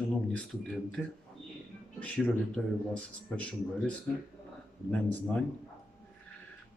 Шановні студенти, щиро вітаю вас з 1 вересня, Днем знань.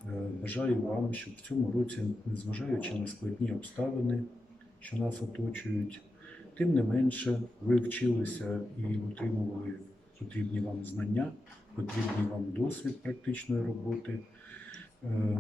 Е, Бажаю вам, щоб в цьому році, незважаючи на складні обставини, що нас оточують, тим не менше ви вчилися і отримували потрібні вам знання, потрібний вам досвід практичної роботи. Е,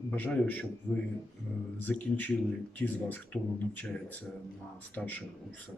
Бажаю, щоб ви е, закінчили ті з вас, хто навчається на старших курсах,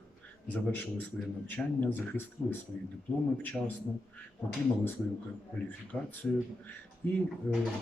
завершили своє навчання, захистили свої дипломи вчасно, отримали свою кваліфікацію і е,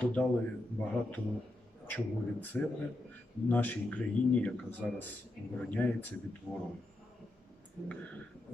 додали багато чого від себе нашій країні, яка зараз обороняється від ворога.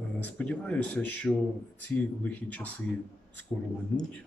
Е, Сподіваюся, що ці лихі часи скоро минуть,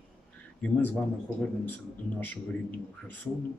і ми з вами повернемося до нашого рідного Херсону,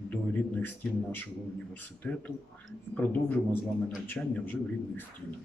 до рідних стін нашого університету і продовжимо з вами навчання вже в рідних стінах.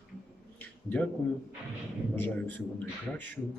Дякую, бажаю всього найкращого.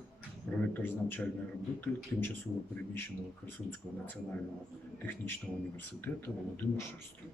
Проректор з навчальної роботи тимчасово переміщеного Херсонського національного технічного університету Володимир Шерстрюк.